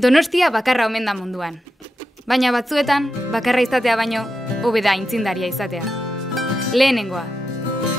Donostia bakarra omen da munduan. Baina batzuetan, bakarra izatea baino, hobe da intzindaria izatea. Lehenengoa,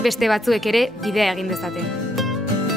beste batzuek ere bidea egin dezaten.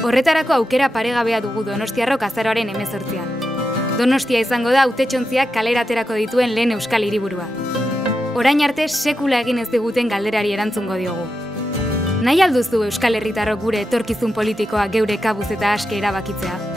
Horretarako aukera paregabea dugu Donostiarrok azaroaren emezortzian. Donostia izango da autetxontziak kaleraterako dituen lehen euskal hiriburua. Orain arte sekula egin ez diguten galderari erantzungo diogu. Nahi alduzu euskal herritarrok gure etorkizun politikoa geure kabuz eta aske erabakitzea?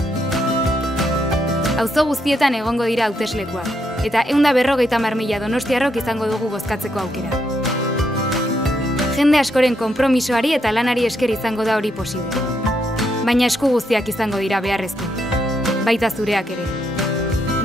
Auzo guztietan egongo dira hauteslekuak, eta eunda berrogeita marmila donostiarrok izango dugu bozkatzeko aukera. Jende askoren konpromisoari eta lanari esker izango da hori posible. Baina esku guztiak izango dira beharrezko. Baita zureak ere.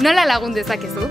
Nola lagun dezakezu?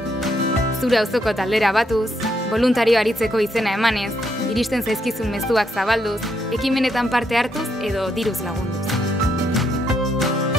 Zure auzoko taldera batuz, voluntario aritzeko izena emanez, iristen zaizkizun mezuak zabalduz, ekimenetan parte hartuz edo diruz lagunduz.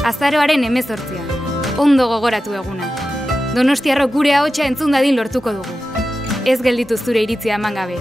Azaroaren emezortzia, ondo gogoratu eguna. Donostiarro gure ahotsa entzun dadin lortuko dugu. Ez gelditu zure iritzia eman gabe.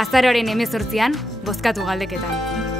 Azaroaren emezortzian, bozkatu galdeketan.